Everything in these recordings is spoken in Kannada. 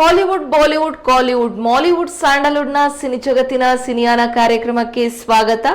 ಹಾಲಿವುಡ್ ಬಾಲಿವುಡ್ ಕಾಲಿವುಡ್ ಮಾಲಿವುಡ್ ಸ್ಯಾಂಡಲ್ವುಡ್ನ ಸಿನಿ ಜಗತ್ತಿನ ಸಿನಿಯಾನ ಕಾರ್ಯಕ್ರಮಕ್ಕೆ ಸ್ವಾಗತ.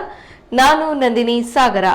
ನಾನು ನಂದಿನಿ ಸಾಗರ.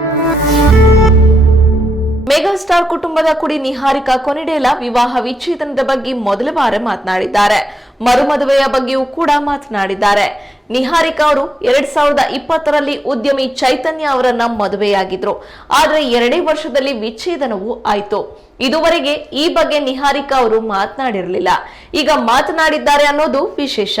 ಮೆಗಾಸ್ಟಾರ್ ಕುಟುಂಬದ ಕುಡಿ ನಿಹಾರಿಕಾ ಕೊನಿಡೇಲ ವಿವಾಹ ವಿಚ್ಛೇದನದ ಬಗ್ಗೆ ಮೊದಲ ಬಾರ ಮಾತನಾಡಿದ್ದಾರೆ. ಮರುಮದುವೆಯ ಬಗ್ಗೆಯೂ ಕೂಡ ಮಾತನಾಡಿದ್ದಾರೆ. ನಿಹಾರಿಕಾ ಅವರು ಎರಡ್ ಸಾವಿರದ ಇಪ್ಪತ್ತರಲ್ಲಿ ಉದ್ಯಮಿ ಚೈತನ್ಯ ಅವರನ್ನ ಮದುವೆಯಾಗಿದ್ರು. ಆದ್ರೆ ಎರಡೇ ವರ್ಷದಲ್ಲಿ ವಿಚ್ಛೇದನವೂ ಆಯ್ತು. ಇದುವರೆಗೆ ಈ ಬಗ್ಗೆ ನಿಹಾರಿಕಾ ಅವರು ಮಾತನಾಡಿರಲಿಲ್ಲ. ಈಗ ಮಾತನಾಡಿದ್ದಾರೆ ಅನ್ನೋದು ವಿಶೇಷ.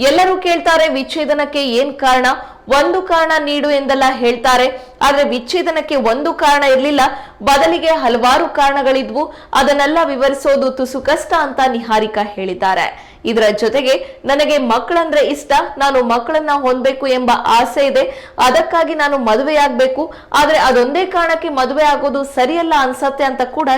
ಎಲ್ಲರೂ ಕೇಳ್ತಾರೆ ವಿಚ್ಛೇದನಕ್ಕೆ ಏನ್ ಕಾರಣ? ಒಂದು ಕಾರಣ ನೀಡು ಎಂದೆಲ್ಲ ಹೇಳ್ತಾರೆ. ಆದ್ರೆ ವಿಚ್ಛೇದನಕ್ಕೆ ಒಂದು ಕಾರಣ ಇರಲಿಲ್ಲ. ಬದಲಿಗೆ ಹಲವಾರು ಕಾರಣಗಳಿದ್ವು. ಅದನ್ನೆಲ್ಲ ವಿವರಿಸೋದು ತುಸು ಕಷ್ಟ ಅಂತ ನಿಹಾರಿಕಾ ಹೇಳಿದ್ದಾರೆ. ಇದರ ಜೊತೆಗೆ ನನಗೆ ಮಕ್ಕಳಂದ್ರೆ ಇಷ್ಟ, ನಾನು ಮಕ್ಕಳನ್ನ ಹೊಂದಬೇಕು ಎಂಬ ಆಸೆ ಇದೆ. ಅದಕ್ಕಾಗಿ ನಾನು ಮದುವೆಯಾಗಬೇಕು. ಆದ್ರೆ ಅದೊಂದೇ ಕಾರಣಕ್ಕೆ ಮದುವೆ ಆಗೋದು ಸರಿಯಲ್ಲ ಅನ್ಸತ್ತೆ ಅಂತ ಕೂಡ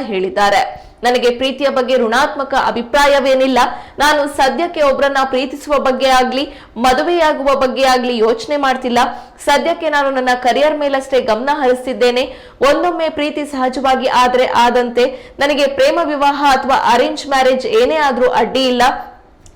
ಹೇಳಿದ್ದಾರೆ. ನನಗೆ ಪ್ರೀತಿಯ ಬಗ್ಗೆ ಋಣಾತ್ಮಕ ಅಭಿಪ್ರಾಯವೇನಿಲ್ಲ. ನಾನು ಸದ್ಯಕ್ಕೆ ಒಬ್ಬರನ್ನ ಪ್ರೀತಿಸುವ ಬಗ್ಗೆ ಆಗ್ಲಿ, ಮದುವೆಯಾಗುವ ಬಗ್ಗೆ ಆಗ್ಲಿ ಯೋಚನೆ ಮಾಡ್ತಿಲ್ಲ. ಸದ್ಯಕ್ಕೆ ನಾನು ನನ್ನ ಕರಿಯರ್ ಮೇಲಷ್ಟೇ ಗಮನ ಹರಿಸ್ತಿದ್ದೇನೆ. ಒಂದೊಮ್ಮೆ ಪ್ರೀತಿ ಸಹಜವಾಗಿ ಆದ್ರೆ ಆದಂತೆ. ನನಗೆ ಪ್ರೇಮ ವಿವಾಹ ಅಥವಾ ಅರೇಂಜ್ ಮ್ಯಾರೇಜ್ ಏನೇ ಆದ್ರೂ ಅಡ್ಡಿ ಇಲ್ಲ.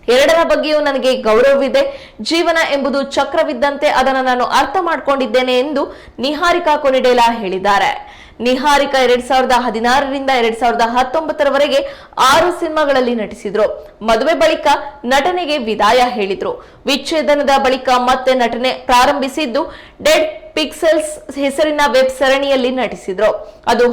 ಎರಡರ ಬಗ್ಗೆಯೂ ನನಗೆ ಗೌರವವಿದೆ. ಜೀವನ ಎಂಬುದು ಚಕ್ರವಿದ್ದಂತೆ ಅದನ್ನು ನಾನು ಅರ್ಥ ಮಾಡಿಕೊಂಡಿದ್ದೇನೆ ಎಂದು ನಿಹಾರಿಕಾ ಕೊನಿಡೇಲಾ ಹೇಳಿದ್ದಾರೆ. ನಿಹಾರಿಕಾ ಎರಡ್ ಸಾವಿರದ ಹದಿನಾರರಿಂದ ಎರಡ್ ಸಾವಿರದ ಹತ್ತೊಂಬತ್ತರವರೆಗೆ ಆರು ಸಿನಿಮಾಗಳಲ್ಲಿ ನಟಿಸಿದ್ರು. ಮದುವೆ ಬಳಿಕ ನಟನೆಗೆ ವಿದಾಯ ಹೇಳಿದ್ರು. ವಿಚ್ಛೇದನದ ಬಳಿಕ ಮತ್ತೆ ನಟನೆ ಪ್ರಾರಂಭಿಸಿದ್ದು ಡೆಡ್ ಪಿಕ್ಸೆಲ್ಸ್ ಹೆಸರಿನ ವೆಬ್ ಸರಣಿಯಲ್ಲಿ ನಟಿಸಿದ್ರು. ಅದು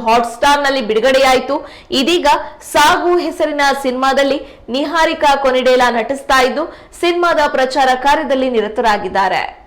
ಹಾಟ್ಸ್ಟಾರ್ನಲ್ಲಿ ಬಿಡುಗಡೆಯಾಯಿತು. ಇದೀಗ ಸಾಗು ಹೆಸರಿನ ಸಿನಿಮಾದಲ್ಲಿ ನಿಹಾರಿಕಾ ಕೊನಿಡೇಲಾ ನಟಿಸ್ತಾ ಇದ್ದು, ಸಿನಿಮಾದ ಪ್ರಚಾರ ಕಾರ್ಯದಲ್ಲಿ ನಿರತರಾಗಿದ್ದಾರೆ.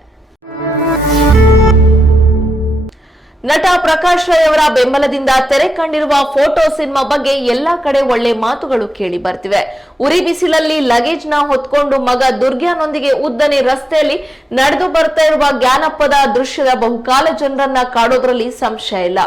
ನಟ ಪ್ರಕಾಶ್ ರೈ ಅವರ ಬೆಂಬಲದಿಂದ ತೆರೆ ಕಂಡಿರುವ ಫೋಟೋ ಸಿನಿಮಾ ಬಗ್ಗೆ ಎಲ್ಲಾ ಕಡೆ ಒಳ್ಳೆ ಮಾತುಗಳು ಕೇಳಿ ಬರ್ತಿವೆ. ಉರಿ ಬಿಸಿಲಲ್ಲಿ ಲಗೇಜ್ನ ಹೊತ್ಕೊಂಡು ಮಗ ದುರ್ಗ್ಯಾನೊಂದಿಗೆ ಉದ್ದನೆ ರಸ್ತೆಯಲ್ಲಿ ನಡೆದು ಬರ್ತಾ ಇರುವ ಜ್ಞಾನಪ್ಪದ ದೃಶ್ಯದ ಬಹುಕಾಲ ಜನರನ್ನ ಕಾಡೋದ್ರಲ್ಲಿ ಸಂಶಯ ಇಲ್ಲ.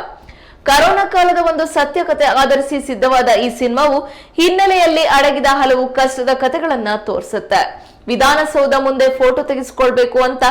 ಕರೋನಾ ಕಾಲದ ಒಂದು ಸತ್ಯ ಕತೆ ಆಧರಿಸಿ ಸಿದ್ಧವಾದ ಈ ಸಿನಿಮಾವು ಹಿನ್ನೆಲೆಯಲ್ಲಿ ಅಡಗಿದ ಹಲವು ಕಷ್ಟದ ಕಥೆಗಳನ್ನ ತೋರಿಸುತ್ತೆ. ವಿಧಾನಸೌಧ ಮುಂದೆ ಫೋಟೋ ತೆಗೆಸಿಕೊಳ್ಬೇಕು ಅಂತ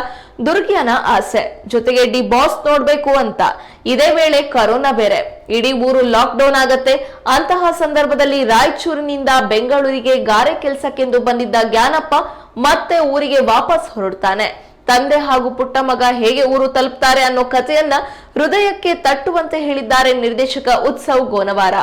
ದುರ್ಗಿಯನ ಆಸೆ. ಜೊತೆಗೆ ಡಿ ಬಾಸ್ ನೋಡ್ಬೇಕು ಅಂತ. ಇದೇ ವೇಳೆ ಕರೋನಾ ಬೇರೆ. ಇಡೀ ಊರು ಲಾಕ್ ಡೌನ್ ಆಗತ್ತೆ. ಅಂತಹ ಸಂದರ್ಭದಲ್ಲಿ ರಾಯಚೂರಿನಿಂದ ಬೆಂಗಳೂರಿಗೆ ಗಾರೆ ಕೆಲಸಕ್ಕೆಂದು ಬಂದಿದ್ದ ಜ್ಞಾನಪ್ಪ ಮತ್ತೆ ಊರಿಗೆ ವಾಪಸ್ ಹೊರಡ್ತಾನೆ. ತಂದೆ ಹಾಗೂ ಪುಟ್ಟ ಮಗ ಹೇಗೆ ಊರು ತಲುಪ್ತಾರೆ ಅನ್ನೋ ಕಥೆಯನ್ನ ಹೃದಯಕ್ಕೆ ತಟ್ಟುವಂತೆ ಹೇಳಿದ್ದಾರೆ ನಿರ್ದೇಶಕ ಉತ್ಸವ್ ಗೋನವಾರ.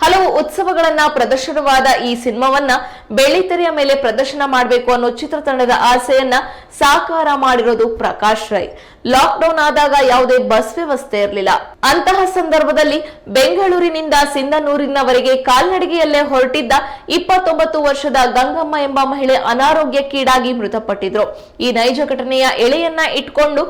ಹಲವು ಉತ್ಸವಗಳನ್ನ ಪ್ರದರ್ಶನವಾದ ಈ ಸಿನಿಮಾವನ್ನ ಬೆಳ್ಳಿತೆರೆಯ ಮೇಲೆ ಪ್ರದರ್ಶನ ಮಾಡಬೇಕು ಅನ್ನೋ ಚಿತ್ರತಂಡದ ಆಸೆಯನ್ನ ಸಾಕಾರ ಮಾಡಿರೋದು ಪ್ರಕಾಶ್ ರೈ. ಲಾಕ್ ಡೌನ್ ಆದಾಗ ಯಾವುದೇ ಬಸ್ ವ್ಯವಸ್ಥೆ ಇರಲಿಲ್ಲ. ಅಂತಹ ಸಂದರ್ಭದಲ್ಲಿ ಬೆಂಗಳೂರಿನಿಂದ ಸಿಂಧನೂರಿನವರೆಗೆ ಕಾಲ್ನಡಿಗೆಯಲ್ಲೇ ಹೊರಟಿದ್ದ ಇಪ್ಪತ್ತೊಂಬತ್ತು ವರ್ಷದ ಗಂಗಮ್ಮ ಎಂಬ ಮಹಿಳೆ ಅನಾರೋಗ್ಯಕ್ಕೀಡಾಗಿ ಮೃತಪಟ್ಟಿದ್ರು. ಈ ನೈಜ ಘಟನೆಯ ಎಳೆಯನ್ನ ಇಟ್ಕೊಂಡು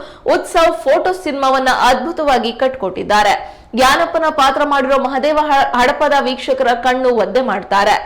ಉತ್ಸವ್ ಫೋಟೋ ಸಿನಿಮಾವನ್ನ ಅದ್ಭುತವಾಗಿ ಕಟ್ಕೊಟ್ಟಿದ್ದಾರೆ. ಜ್ಞಾನಪ್ಪನ ಪಾತ್ರ ಮಾಡಿರೋ ಮಹದೇವ ಹಡಪದ ವೀಕ್ಷಕರ ಕಣ್ಣು ಒದ್ದೆ ಮಾಡ್ತಾರೆ.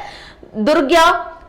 ದುರ್ಗ್ಯಾ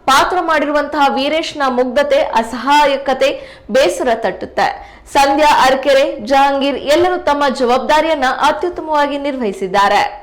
ಪಾತ್ರ ಮಾಡಿರುವಂತಹ ವೀರೇಶ್ನ ಮುಗ್ಧತೆ, ಅಸಹಾಯಕತೆ ಬೇಸರ ತಟ್ಟುತ್ತೆ. ಸಂಧ್ಯಾ, ಅರ್ಕೆರೆ, ಜಹಾಂಗೀರ್ ಎಲ್ಲರೂ ತಮ್ಮ ಜವಾಬ್ದಾರಿಯನ್ನ ಅತ್ಯುತ್ತಮವಾಗಿ ನಿರ್ವಹಿಸಿದ್ದಾರೆ.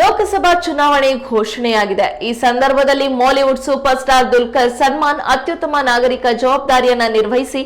ಲೋಕಸಭಾ ಚುನಾವಣೆ ಘೋಷಣೆಯಾಗಿದೆ. ಈ ಸಂದರ್ಭದಲ್ಲಿ Mollywood super star Dulquer Salmaan ಅತ್ಯುತ್ತಮ ನಾಗರಿಕ ಜವಾಬ್ದಾರಿಯನ್ನ ನಿರ್ವಹಿಸಿ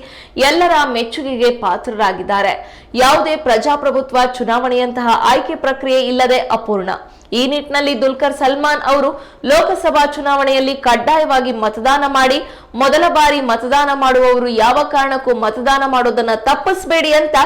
ಎಲ್ಲರ ಮೆಚ್ಚುಗೆಗೆ ಪಾತ್ರರಾಗಿದ್ದಾರೆ. ಯಾವುದೇ ಪ್ರಜಾಪ್ರಭುತ್ವ ಚುನಾವಣೆಯಂತಹ ಆಯ್ಕೆ ಪ್ರಕ್ರಿಯೆ ಇಲ್ಲದೆ ಅಪೂರ್ಣ. ಈ ನಿಟ್ಟಿನಲ್ಲಿ ದುಲ್ಕರ್ ಸಲ್ಮಾನ್ ಅವರು ಲೋಕಸಭಾ ಚುನಾವಣೆಯಲ್ಲಿ ಕಡ್ಡಾಯವಾಗಿ ಮತದಾನ ಮಾಡಿ, ಮೊದಲ ಬಾರಿ ಮತದಾನ ಮಾಡುವವರು ಯಾವ ಕಾರಣಕ್ಕೂ ಮತದಾನ ಮಾಡೋದನ್ನ ತಪ್ಪಿಸಬೇಡಿ ಅಂತ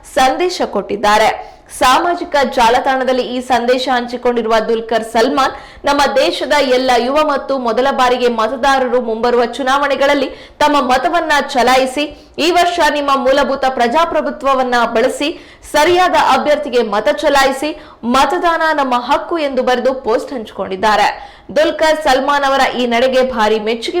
ಸಂದೇಶ ಕೊಟ್ಟಿದ್ದಾರೆ. ಸಾಮಾಜಿಕ ಜಾಲತಾಣದಲ್ಲಿ ಈ ಸಂದೇಶ ಹಂಚಿಕೊಂಡಿರುವ ದುಲ್ಕರ್ ಸಲ್ಮಾನ್ ನಮ್ಮ ದೇಶದ ಎಲ್ಲ ಯುವ ಮತ್ತು ಮೊದಲ ಬಾರಿಗೆ ಮತದಾರರು ಮುಂಬರುವ ಚುನಾವಣೆಗಳಲ್ಲಿ ತಮ್ಮ ಮತವನ್ನ ಚಲಾಯಿಸಿ, ಈ ವರ್ಷ ನಿಮ್ಮ ಮೂಲಭೂತ ಪ್ರಜಾಪ್ರಭುತ್ವವನ್ನ ಬಳಸಿ, ಸರಿಯಾದ ಅಭ್ಯರ್ಥಿಗೆ ಮತ ಚಲಾಯಿಸಿ, ಮತದಾನ ನಮ್ಮ ಹಕ್ಕು ಎಂದು ಬರೆದು ಪೋಸ್ಟ್ ಹಂಚಿಕೊಂಡಿದ್ದಾರೆ. ದುಲ್ಕರ್ ಸಲ್ಮಾನ್ ಅವರ ಈ ನಡೆಗೆ ಭಾರಿ ಮೆಚ್ಚುಗೆ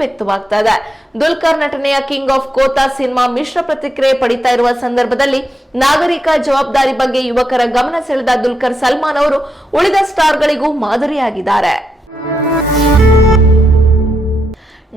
ವ್ಯಕ್ತವಾಗ್ತಾ ಇದೆ ದುಲ್ಕರ್ ನಟನೆಯ ಕಿಂಗ್ ಆಫ್ ಕೋತಾ ಸಿನಿಮಾ ಮಿಶ್ರ ಪ್ರತಿಕ್ರಿಯೆ ಪಡಿತಾ ಇರುವ ಸಂದರ್ಭದಲ್ಲಿ ನಾಗರಿಕ ಜವಾಬ್ದಾರಿ ಬಗ್ಗೆ ಯುವಕರ ಗಮನ ಸೆಳೆದ ದುಲ್ಕರ್ ಸಲ್ಮಾನ್ ಅವರು ಉಳಿದ ಸ್ಟಾರ್ಗಳಿಗೂ ಮಾದರಿಯಾಗಿದ್ದಾರೆ.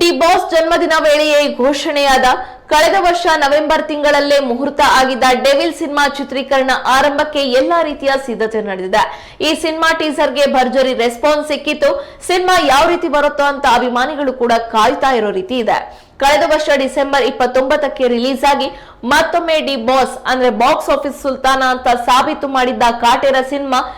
ಡಿ ಬಾಸ್ ಜನ್ಮದಿನ ವೇಳೆಯೇ ಘೋಷಣೆಯಾದ ಕಳೆದ ವರ್ಷ ನವೆಂಬರ್ ತಿಂಗಳಲ್ಲೇ ಮುಹೂರ್ತ ಆಗಿದ್ದ ಡೆವಿಲ್ ಸಿನಿಮಾ ಚಿತ್ರೀಕರಣ ಆರಂಭಕ್ಕೆ ಎಲ್ಲಾ ರೀತಿಯ ಸಿದ್ಧತೆ ನಡೆದಿದೆ. ಈ ಸಿನಿಮಾ ಟೀಸರ್ಗೆ ಭರ್ಜರಿ ರೆಸ್ಪಾನ್ಸ್ ಸಿಕ್ಕಿತ್ತು. ಸಿನಿಮಾ ಯಾವ ರೀತಿ ಬರುತ್ತೋ ಅಂತ ಅಭಿಮಾನಿಗಳು ಕೂಡ ಕಾಯ್ತಾ ಇರೋ ರೀತಿ ಇದೆ. ಕಳೆದ ವರ್ಷ ಡಿಸೆಂಬರ್ ಇಪ್ಪತ್ತೊಂಬತ್ತಕ್ಕೆ ರಿಲೀಸ್ ಆಗಿ ಮತ್ತೊಮ್ಮೆ ಡಿ ಬಾಸ್ ಅಂದ್ರೆ ಬಾಕ್ಸ್ ಆಫೀಸ್ ಸುಲ್ತಾನ ಅಂತ ಸಾಬೀತು ಮಾಡಿದ್ದ ಕಾಟೇರ ಸಿನಿಮಾ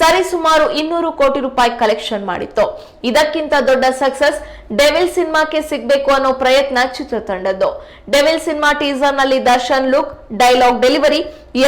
ಸರಿಸುಮಾರು ಇನ್ನೂರು ಕೋಟಿ ರೂಪಾಯಿ ಕಲೆಕ್ಷನ್ ಮಾಡಿತ್ತು. ಇದಕ್ಕಿಂತ ದೊಡ್ಡ ಸಕ್ಸಸ್ ಡೆವಿಲ್ ಸಿನಿಮಾಕ್ಕೆ ಸಿಗ್ಬೇಕು ಅನ್ನೋ ಪ್ರಯತ್ನ ಚಿತ್ರತಂಡದ್ದು. ಡೆವಿಲ್ ಸಿನಿಮಾ ಟೀಸರ್ನಲ್ಲಿ ದರ್ಶನ್ ಲುಕ್ ಡೈಲಾಗ್ ಡೆಲಿವರಿ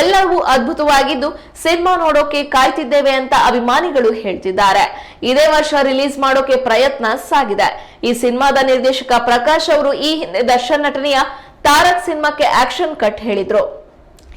ಎಲ್ಲವೂ ಅದ್ಭುತವಾಗಿದ್ದು ಸಿನಿಮಾ ನೋಡೋಕೆ ಕಾಯ್ತಿದ್ದೇವೆ ಅಂತ ಅಭಿಮಾನಿಗಳು ಹೇಳ್ತಿದ್ದಾರೆ. ಇದೇ ವರ್ಷ ರಿಲೀಸ್ ಮಾಡೋಕೆ ಪ್ರಯತ್ನ ಸಾಗಿದೆ. ಈ ಸಿನಿಮಾದ ನಿರ್ದೇಶಕ ಪ್ರಕಾಶ್ ಅವರು ಈ ಹಿಂದೆ ದರ್ಶನ್ ನಟನೆಯ ತಾರಕ್ ಸಿನಿಮಾಕ್ಕೆ ಆಕ್ಷನ್ ಕಟ್ ಹೇಳಿದ್ರು.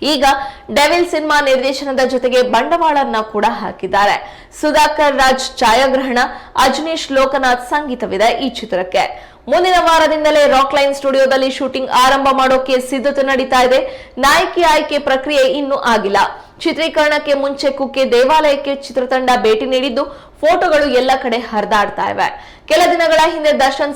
ಈಗ ಡೆವಿಲ್ ಸಿನಿಮಾ ನಿರ್ದೇಶನದ ಜೊತೆಗೆ ಬಂಡವಾಳನ್ನ ಕೂಡ ಹಾಕಿದ್ದಾರೆ. ಸುಧಾಕರ್ ರಾಜ್ ಛಾಯಾಗ್ರಹಣ, ಅಜನೀಶ್ ಲೋಕನಾಥ್ ಸಂಗೀತವಿದೆ ಈ ಚಿತ್ರಕ್ಕೆ. ಮುಂದಿನ ವಾರದಿಂದಲೇ ರಾಕ್ ಲೈನ್ ಸ್ಟುಡಿಯೋದಲ್ಲಿ ಶೂಟಿಂಗ್ ಆರಂಭ ಮಾಡೋಕೆ ಸಿದ್ಧತೆ ನಡೀತಾ ಇದೆ. ನಾಯಕಿ ಆಯ್ಕೆ ಪ್ರಕ್ರಿಯೆ ಇನ್ನೂ ಆಗಿಲ್ಲ. ಚಿತ್ರೀಕರಣಕ್ಕೆ ಮುಂಚೆ ಕುಕ್ಕೆ ದೇವಾಲಯಕ್ಕೆ ಚಿತ್ರತಂಡ ಭೇಟಿ ನೀಡಿದ್ದು ಫೋಟೋಗಳು ಎಲ್ಲ ಕಡೆ ಹರಿದಾಡ್ತಾ ಇವೆ. ಕೆಲ ದಿನಗಳ ಹಿಂದೆ ದರ್ಶನ್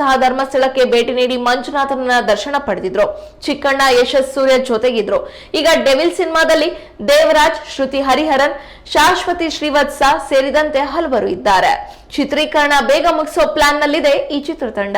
ಸಹ ಧರ್ಮಸ್ಥಳಕ್ಕೆ ಭೇಟಿ ನೀಡಿ ಮಂಜುನಾಥನ ದರ್ಶನ ಪಡೆದಿದ್ರು. ಚಿಕ್ಕಣ್ಣ ಯಶಸ್ ಸೂರ್ಯ ಜೊತೆಗಿದ್ರು. ಈಗ ಡೆವಿಲ್ ಸಿನಿಮಾದಲ್ಲಿ ದೇವರಾಜ್, ಶ್ರುತಿ ಹರಿಹರನ್, ಶಾಶ್ವತಿ ಶ್ರೀವತ್ಸ ಸೇರಿದಂತೆ ಹಲವರು ಇದ್ದಾರೆ. ಚಿತ್ರೀಕರಣ ಬೇಗ ಮುಗಿಸೋ ಪ್ಲಾನ್ ನಲ್ಲಿದೆ ಈ ಚಿತ್ರತಂಡ.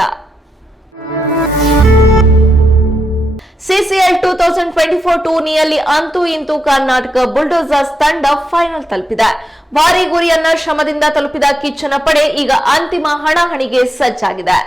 CCL two thousand twenty four ಟೂರ್ನಿಯಲ್ಲಿ ಅಂತೂ ಇಂತೂ ಕರ್ನಾಟಕ ಬುಲ್ಡೋಸರ್ಸ್ ತಂಡ ಫೈನಲ್ ತಲುಪಿದೆ. ಭಾರಿ ಗುರಿಯನ್ನ ಶ್ರಮದಿಂದ ತಲುಪಿದ ಕಿಚ್ಚನ ಪಡೆ ಈಗ ಅಂತಿಮ ಹಣಾಹಣಿಗೆ ಸಜ್ಜಾಗಿದೆ.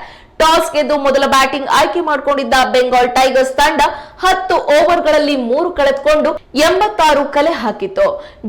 ಟಾಸ್ ಗೆದ್ದು ಮೊದಲ ಬ್ಯಾಟಿಂಗ್ ಆಯ್ಕೆ ಮಾಡಿಕೊಂಡಿದ್ದ ಬೆಂಗಾಲ್ ಟೈಗರ್ಸ್ ತಂಡ ಹತ್ತು ಓವರ್ಗಳಲ್ಲಿ ಮೂರು ಕಳೆದುಕೊಂಡು ಎಂಬತ್ತಾರು ಕಲೆ ಹಾಕಿತು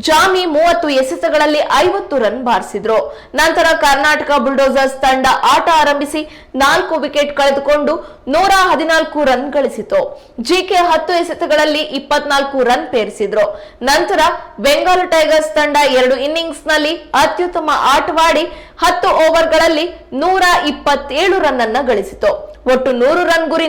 ಜಾಮಿ ಮೂವತ್ತು ಎಸೆತಗಳಲ್ಲಿ ಐವತ್ತು ರನ್ ಬಾರಿಸಿದ್ರು. ನಂತರ ಕರ್ನಾಟಕ ಬುಲ್ಡೋಸರ್ಸ್ ತಂಡ ಆಟ ಆರಂಭಿಸಿ ನಾಲ್ಕು ವಿಕೆಟ್ ಕಳೆದುಕೊಂಡು ನೂರ ಹದಿನಾಲ್ಕು ರನ್ ಗಳಿಸಿತು. ಜಿಕೆ ಹತ್ತು ಎಸೆತಗಳಲ್ಲಿ ಇಪ್ಪತ್ನಾಲ್ಕು ರನ್ ಪೇರಿಸಿದ್ರು. ನಂತರ ಬೆಂಗಾಲ್ ಟೈಗರ್ಸ್ ತಂಡ ಎರಡು ಇನ್ನಿಂಗ್ಸ್ನಲ್ಲಿ ಅತ್ಯುತ್ತಮ ಆಟವಾಡಿ ಹತ್ತು ಓವರ್ಗಳಲ್ಲಿ ನೂರ ಇಪ್ಪತ್ತೇಳು ರನ್ ಅನ್ನ ಗಳಿಸಿತು ಒಟ್ಟು ನೂರು ರನ್ ಗುರಿ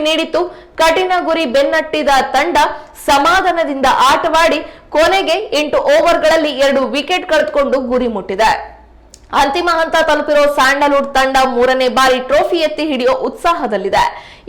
ನೀಡಿತ್ತು. ಕಠಿಣ ಗುರಿ ಬೆನ್ನಟ್ಟಿದ ತಂಡ ಸಮಾಧಾನದಿಂದ ಆಟವಾಡಿ ಕೊನೆಗೆ ಎಂಟು ಓವರ್ಗಳಲ್ಲಿ ಎರಡು ವಿಕೆಟ್ ಕಳೆದುಕೊಂಡು ಗುರಿ ಮುಟ್ಟಿದೆ. ಅಂತಿಮ ಹಂತ ತಲುಪಿರೋ ಸ್ಯಾಂಡಲ್ವುಡ್ ತಂಡ ಮೂರನೇ ಬಾರಿ ಟ್ರೋಫಿ ಎತ್ತಿ ಹಿಡಿಯೋ ಉತ್ಸಾಹದಲ್ಲಿದೆ.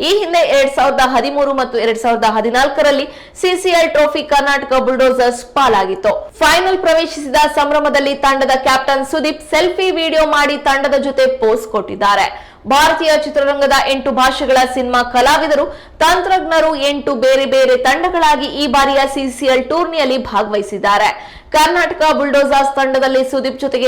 ಈ ಹಿಂದೆ ಎರಡ್ ಸಾವಿರದ ಹದಿಮೂರು ಮತ್ತು ಎರಡ್ ಸಾವಿರದ ಹದಿನಾಲ್ಕರಲ್ಲಿ ಸಿಸಿಎಲ್ ಟ್ರೋಫಿ ಕರ್ನಾಟಕ ಬುಲ್ಡೋಸರ್ಸ್ ಪಾಲಾಗಿತ್ತು. ಫೈನಲ್ ಪ್ರವೇಶಿಸಿದ ಸಂಭ್ರಮದಲ್ಲಿ ತಂಡದ ಕ್ಯಾಪ್ಟನ್ ಸುದೀಪ್ ಸೆಲ್ಫಿ ವಿಡಿಯೋ ಮಾಡಿ ತಂಡದ ಜೊತೆ ಪೋಸ್ ಕೊಟ್ಟಿದ್ದಾರೆ. ಭಾರತೀಯ ಚಿತ್ರರಂಗದ ಎಂಟು ಭಾಷೆಗಳ ಸಿನಿಮಾ ಕಲಾವಿದರು, ತಂತ್ರಜ್ಞರು ಎಂಟು ಬೇರೆ ಬೇರೆ ತಂಡಗಳಾಗಿ ಈ ಬಾರಿಯ ಸಿಸಿಎಲ್ ಟೂರ್ನಿಯಲ್ಲಿ ಭಾಗವಹಿಸಿದ್ದಾರೆ. ಕರ್ನಾಟಕ ಬುಲ್ಡೋಸರ್ಸ್ ತಂಡದಲ್ಲಿ ಸುದೀಪ್ ಜೊತೆಗೆ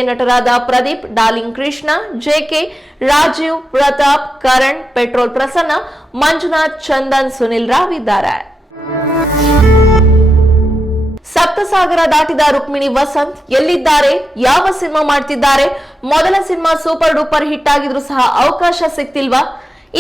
ನಟರಾದ Pradeep, darling Krishna JK Rajeev, Pratap, Karan, petrol Prasanna, Manjunath, Chandan, Sunil Rao ಇದ್ದಾರೆ. ಸಪ್ತಸಾಗರ ದಾಟಿದ ರುಕ್ಮಿಣಿ ವಸಂತ್ ಎಲ್ಲಿದ್ದಾರೆ? ಯಾವ ಸಿನಿಮಾ ಮಾಡ್ತಿದ್ದಾರೆ? ಮೊದಲ ಸಿನಿಮಾ ಸೂಪರ್ ಡೂಪರ್ ಹಿಟ್ ಆಗಿದ್ರು ಸಹ ಅವಕಾಶ ಸಿಗ್ತಿಲ್ವಾ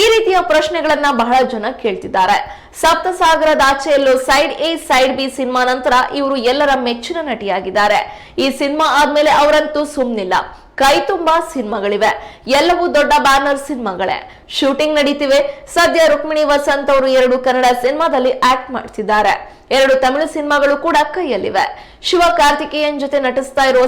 ಈ ರೀತಿಯ ಪ್ರಶ್ನೆಗಳನ್ನ ಬಹಳ ಜನ ಕೇಳ್ತಿದ್ದಾರೆ. ಸಪ್ತಸಾಗರದ ಆಚೆಯಲ್ಲೂ side A side B cinema ನಂತರ ಇವರು ಎಲ್ಲರ ಮೆಚ್ಚಿನ ನಟಿಯಾಗಿದ್ದಾರೆ. ಈ ಸಿನಿಮಾ ಆದ್ಮೇಲೆ ಅವರಂತೂ ಸುಮ್ನಿಲ್ಲ. ಕೈ ತುಂಬಾ ಸಿನಿಮಾಗಳಿವೆ. ಎಲ್ಲವೂ ದೊಡ್ಡ ಬ್ಯಾನರ್ ಸಿನಿಮಾಗಳೇ. ಶೂಟಿಂಗ್ ನಡೀತಿವೆ. ಸದ್ಯ ರುಕ್ಮಿಣಿ ವಸಂತ್ ಅವರು ಎರಡು ಕನ್ನಡ ಸಿನಿಮಾದಲ್ಲಿ ಆಕ್ಟ್ ಮಾಡ್ತಿದ್ದಾರೆ. ಎರಡು ತಮಿಳು ಸಿನಿಮಾಗಳು ಕೂಡ ಕೈಯಲ್ಲಿವೆ. ಶಿವ ಕಾರ್ತಿಕೇಯನ್ ಜೊತೆ ನಟಿಸ್ತಾ ಇರುವ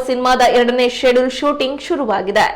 ಸಿನಿಮಾದ ಎರಡನೇ ಶೆಡ್ಯೂಲ್ ಶೂಟಿಂಗ್ ಶುರುವಾಗಿದೆ.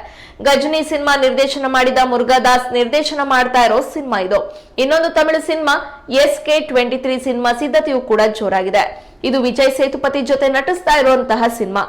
ಗಜನಿ ಸಿನಿಮಾ ನಿರ್ದೇಶನ ಮಾಡಿದ ಮುರುಘಾದಾಸ್ ನಿರ್ದೇಶನ ಮಾಡ್ತಾ ಇರೋ ಸಿನಿಮಾ ಇದು. ಇನ್ನೊಂದು Tamil cinema S K twenty three cinema ಸಿದ್ಧತೆಯೂ ಕೂಡ ಜೋರಾಗಿದೆ. ಇದು ವಿಜಯ್ ಸೇತುಪತಿ ಜೊತೆ ನಟಿಸ್ತಾ ಇರುವಂತಹ ಸಿನಿಮಾ.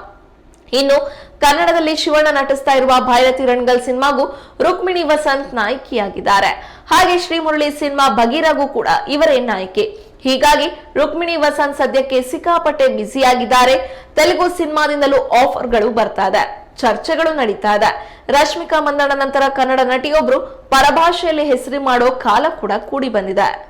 ಇನ್ನು ಕನ್ನಡದಲ್ಲಿ ಶಿವಣ್ಣ ನಟಿಸ್ತಾ ಇರುವ ಭೈರತಿ ರಣಗಲ್ ಸಿನಿಮಾಗೂ ರುಕ್ಮಿಣಿ ವಸಂತ್ ನಾಯಕಿಯಾಗಿದ್ದಾರೆ. ಹಾಗೆ ಶ್ರೀಮುರಳಿ ಸಿನಿಮಾ ಭಗೀರಗೂ ಕೂಡ ಇವರೇ ನಾಯಕಿ. ಹೀಗಾಗಿ ರುಕ್ಮಿಣಿ ವಸಂತ್ ಸದ್ಯಕ್ಕೆ ಸಿಕ್ಕಾಪಟ್ಟೆ ಬ್ಯುಸಿಯಾಗಿದ್ದಾರೆ. ತೆಲುಗು ಸಿನಿಮಾದಿಂದಲೂ ಆಫರ್ಗಳು ಬರ್ತಾ ಇದೆ. ಚರ್ಚೆಗಳು ನಡೀತಾ ಇದೆ. ರಶ್ಮಿಕಾ ಮಂದಣ್ಣ ನಂತರ ಕನ್ನಡ ನಟಿಯೊಬ್ರು ಪರಭಾಷೆಯಲ್ಲಿ ಹೆಸರು ಮಾಡೋ ಕಾಲ ಕೂಡ ಕೂಡಿ ಬಂದಿದೆ.